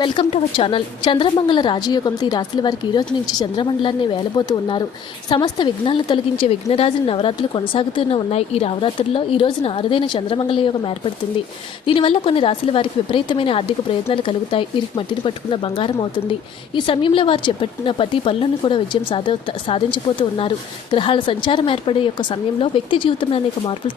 Welcome to our channel. చంద్రమంగళ రాజయోగంతో ఈ రాశుల వారికి ఈ రోజు నుంచి చంద్రమండలాన్ని వేలబోతూ ఉన్నారు. సమస్త విఘ్నాలను తొలగించే విఘ్నరాజుని నవరాత్రులు కొనసాగుతూనే ఉన్నాయి. ఈ నవరాత్రుల్లో ఈ రోజున అరుదైన చంద్రమంగళ యోగం ఏర్పడుతుంది. దీనివల్ల కొన్ని రాశుల వారికి విపరీతమైన ఆర్థిక ప్రయత్నాలు కలుగుతాయి. వీరికి మట్టిని పట్టుకున్న బంగారం అవుతుంది. ఈ సమయంలో వారు చేపట్టిన ప్రతి పనులను కూడా విజయం సాధ సాధించిపోతూ ఉన్నారు. గ్రహాల సంచారం ఏర్పడే యొక్క సమయంలో వ్యక్తి జీవితంలో అనేక మార్పులు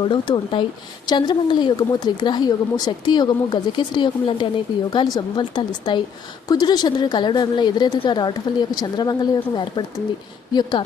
తోడవుతూ ఉంటాయి. చంద్రమంగళ యోగము త్రిగ్రహ యోగము శక్తి యోగము గజకేసరి యోగం లాంటి అనేక యోగాలు శుభఫలితాలు ఏర్పడతాయి కుజుడు చంద్రుడు కలవడంలో ఎదురెదురుగా రావటం వల్ల యొక్క చంద్రమంగళ యోగం ఏర్పడుతుంది. ఈ యొక్క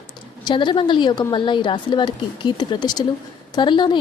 చంద్రమంగళ యోగం వల్ల ఈ రాశుల వారికి కీర్తి ప్రతిష్టలు త్వరలోనే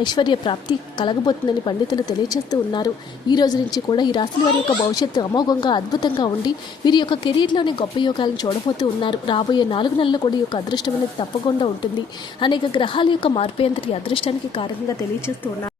ఐశ్వర్య ప్రాప్తి కలగబోతుందని పండితులు తెలియజేస్తూ ఉన్నారు. ఈ రోజు నుంచి కూడా ఈ రాశుల వారి యొక్క భవిష్యత్తు అమోఘంగా అద్భుతంగా ఉండి వీరి యొక్క కెరీర్లోని గొప్ప యోగాలను చూడబోతూ ఉన్నారు. రాబోయే నాలుగు నెలలు కూడా ఈ యొక్క అదృష్టం అనేది తప్పకుండా ఉంటుంది. అనేక గ్రహాల యొక్క మార్పు అంతటి అదృష్టానికి కారణంగా తెలియజేస్తూ ఉన్నారు.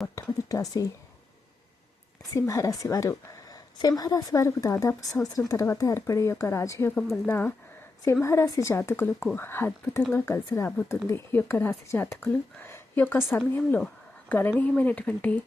మొట్టమొదటి రాశి సింహరాశి వారు. సింహరాశి వారికి దాదాపు సంవత్సరం తర్వాత ఏర్పడే యొక్క రాజయోగం వలన సింహరాశి జాతకులకు అద్భుతంగా కలిసి రాబోతుంది. ఈ యొక్క రాశి జాతకులు ఈ యొక్క సమయంలో గణనీయమైనటువంటి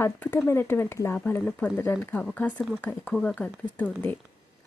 అద్భుతమైనటువంటి లాభాలను పొందడానికి అవకాశం ఎక్కువగా కనిపిస్తూ ఉంది.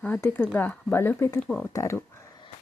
ఆర్థికంగా బలోపేతం అవుతారు.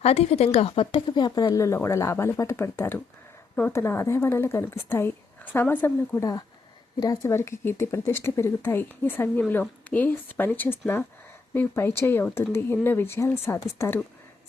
అదేవిధంగా వర్తక వ్యాపారాలలో కూడా లాభాల బాట పడతారు. నూతన ఆదాయ వనరులు కనిపిస్తాయి. సమాజంలో కూడా ఈ రాశి వారికి కీర్తి ప్రతిష్టలు పెరుగుతాయి. ఈ సమయంలో ఏ పని చేసినా మీకు పైచేయి అవుతుంది. ఎన్నో విజయాలు సాధిస్తారు.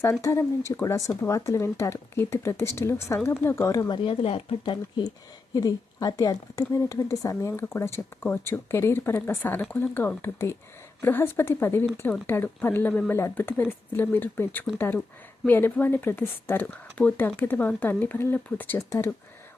సంతానం నుంచి కూడా శుభవార్తలు వింటారు. కీర్తి ప్రతిష్టలు సంఘంలో గౌరవ మర్యాదలు ఏర్పడడానికి ఇది అతి అద్భుతమైనటువంటి సమయంగా కూడా చెప్పుకోవచ్చు. కెరీర్ పరంగా సానుకూలంగా ఉంటుంది. బృహస్పతి పదివింట్లో ఉంటాడు. పనుల్లో మిమ్మల్ని అద్భుతమైన స్థితిలో మీరు పెంచుకుంటారు. మీ అనుభవాన్ని ప్రదర్శిస్తారు. పూర్తి అంకిత భావంతో అన్ని పనులను పూర్తి చేస్తారు.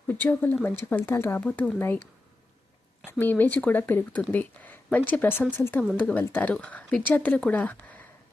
ఉద్యోగుల్లో మంచి ఫలితాలు రాబోతూ ఉన్నాయి. మీ ఇమేజ్ కూడా పెరుగుతుంది. మంచి ప్రశంసలతో ముందుకు వెళ్తారు. విద్యార్థులు కూడా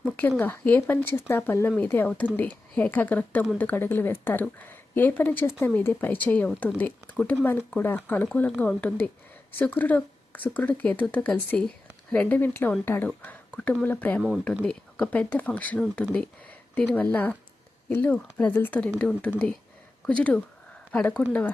ముఖ్యంగా ఏ పని చేసినా పనుల మీదే అవుతుంది. ఏకాగ్రతతో ముందుకు అడుగులు వేస్తారు. ఏ పని చేసినా మీదే పైచేయి అవుతుంది. కుటుంబానికి కూడా అనుకూలంగా ఉంటుంది. శుక్రుడు శుక్రుడు కేతుతో కలిసి రెండు ఇంట్లో ఉంటాడు. కుటుంబంలో ప్రేమ ఉంటుంది. ఒక పెద్ద ఫంక్షన్ ఉంటుంది. దీనివల్ల ఇల్లు ప్రజలతో నిండి ఉంటుంది. కుజుడు పడకుండా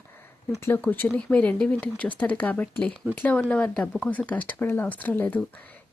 ఇంట్లో కూర్చుని మీ రెండు ఇంటిని చూస్తాడు కాబట్టి ఇంట్లో ఉన్నవారు డబ్బు కోసం కష్టపడాల అవసరం లేదు.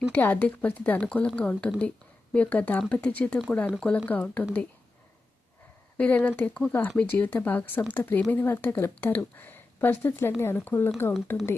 ఇంటి ఆర్థిక పరిస్థితి అనుకూలంగా ఉంటుంది. మీ యొక్క దాంపత్య జీవితం కూడా అనుకూలంగా ఉంటుంది. వీలైనంత ఎక్కువగా మీ జీవిత భాగస్వామితో ప్రేమైన వారితో గలుపుతారు పరిస్థితులన్నీ అనుకూలంగా ఉంటుంది.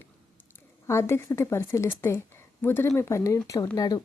ఆర్థిక స్థితి పరిశీలిస్తే బుధుడు మీ పన్నెండింట్లో ఉన్నాడు.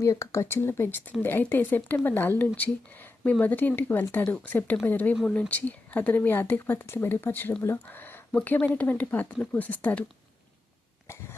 మీ యొక్క ఖర్చులను పెంచుతుంది. అయితే సెప్టెంబర్ నాలుగు నుంచి మీ మొదటి ఇంటికి వెళ్తాడు. సెప్టెంబర్ ఇరవై మూడు నుంచి అతను మీ ఆర్థిక పద్ధతులు మెరుగుపరచడంలో ముఖ్యమైనటువంటి పాత్రను పోషిస్తారు.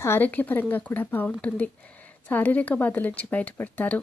ఆరోగ్యపరంగా కూడా బాగుంటుంది. శారీరక బాధల నుంచి బయటపడతారు.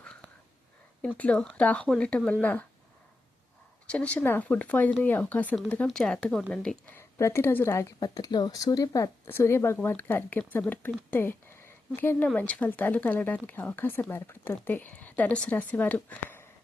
ఇంట్లో రాహు ఉండటం వలన చిన్న చిన్న ఫుడ్ పాయిజన్ అయ్యే అవకాశం ఉండగా జాగ్రత్తగా ఉండండి. ప్రతిరోజు రాగి పత్రలో సూర్య సూర్య భగవాన్కి అర్ఘ్యం సమర్పిస్తే ఇంకెన్నో మంచి ఫలితాలు కలగడానికి అవకాశం ఏర్పడుతుంది. ధనుసు రాశి వారు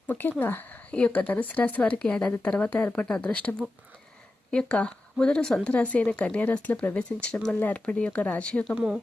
ముఖ్యంగా ఈ యొక్క ధనుసు రాశి వారికి ఏడాది తర్వాత ఏర్పడిన అదృష్టము. ఈ యొక్క మొదట సొంత రాశి అయిన కన్యారాశిలో ప్రవేశించడం వల్ల ఏర్పడే యొక్క రాజయోగము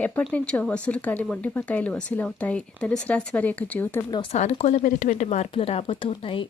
ఎప్పటి నుంచో వసూలు కాని మొండిపకాయలు వసూలు అవుతాయి. ధనుసు రాశి వారి యొక్క జీవితంలో సానుకూలమైనటువంటి మార్పులు రాబోతూ ఉన్నాయి.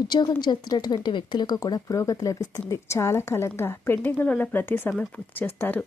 ఉద్యోగం చేస్తున్నటువంటి వ్యక్తులకు కూడా పురోగతి లభిస్తుంది. చాలా కాలంగా పెండింగ్లో ఉన్న ప్రతి సమయం పూర్తి చేస్తారు.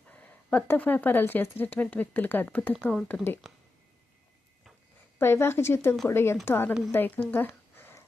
కొత్త వ్యాపారాలు చేస్తున్నటువంటి వ్యక్తులకు అద్భుతంగా ఉంటుంది. వైవాహిక జీవితం కూడా ఎంతో ఆనందదాయకంగా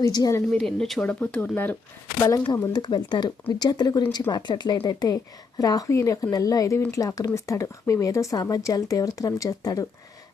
విజయాలను మీరు ఎన్నో చూడబోతూ ఉన్నారు. బలంగా ముందుకు వెళ్తారు. విద్యార్థుల గురించి మాట్లాడలేదైతే రాహు ఈయన ఒక నెలలో ఐదు ఇంట్లో ఆక్రమిస్తాడు. మీ మేధో సామర్థ్యాలు తీవ్రతరం చేస్తాడు.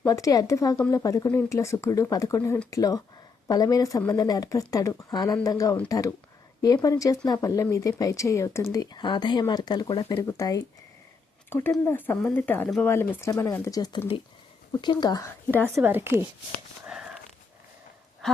మొదటి అద్దె భాగంలో పదకొండు ఇంట్లో శుక్రుడు పదకొండు ఇంట్లో బలమైన సంబంధాన్ని ఏర్పరుస్తాడు. ఆనందంగా ఉంటారు. ఏ పని చేసినా ఆ పనుల మీదే పైచేయి అవుతుంది. ఆదాయ మార్గాలు కూడా పెరుగుతాయి. కుటుంబ సంబంధిత అనుభవాల మిశ్రమాన్ని అందజేస్తుంది. ముఖ్యంగా ఈ రాశి వారికి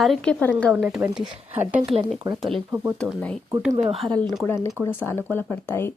ఆరోగ్యపరంగా ఉన్నటువంటి అడ్డంకులన్నీ కూడా తొలగిపోబోతూ ఉన్నాయి. కుటుంబ వ్యవహారాలను కూడా అన్నీ కూడా సానుకూల పడతాయి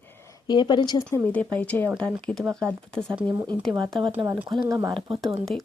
ఏ పని చేసినా మీదే పై చేయవడానికి ఇది ఒక అద్భుత సమయము. ఇంటి వాతావరణం అనుకూలంగా మారిపోతూ ఉంది.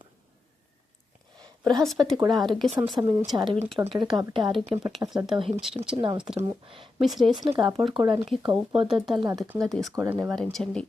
బృహస్పతి కూడా ఆరోగ్య సంబంధించి అరవింట్లో ఉంటాడు కాబట్టి ఆరోగ్యం పట్ల శ్రద్ధ వహించడం చిన్న అవసరము. మీ శ్రేయస్సును కాపాడుకోవడానికి కొవ్వు పదార్థాలను అధికంగా తీసుకోవడం నివారించండి.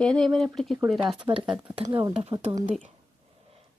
ఏదేమైనప్పటికీ కూడా రాష్ట్ర వారికి అద్భుతంగా ఉండబోతూ ఉంది.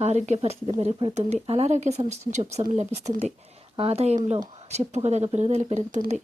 ఆరోగ్య పరిస్థితి మెరుగుపడుతుంది. అనారోగ్య సమస్య నుంచి ఉపశమనం లభిస్తుంది. ఆదాయంలో చెప్పుకోదగ్గ పెరుగుదల పెరుగుతుంది.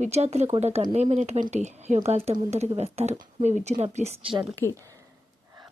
విద్యార్థులు కూడా గణనీయమైనటువంటి యోగాలతో ముందడుగు వేస్తారు. మీ విద్యను అభ్యసించడానికి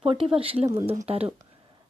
పోటీ పరీక్షల్లో ముందుంటారు.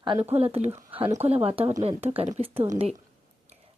అనుకూలతలు అనుకూల వాతావరణం ఎంతో కనిపిస్తూ ఉంది.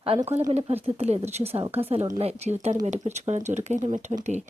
అనుకూలమైన పరిస్థితులు ఎదురుచూసే అవకాశాలు ఉన్నాయి. జీవితాన్ని మెరుగుపరుచుకోవడం చురుకైనటువంటి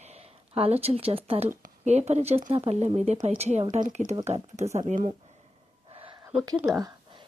ఆలోచనలు చేస్తారు. ఏ పని చేసినా పనిలో మీదే పైచేయి అవడానికి ఇది ఒక అద్భుత సమయము. ముఖ్యంగా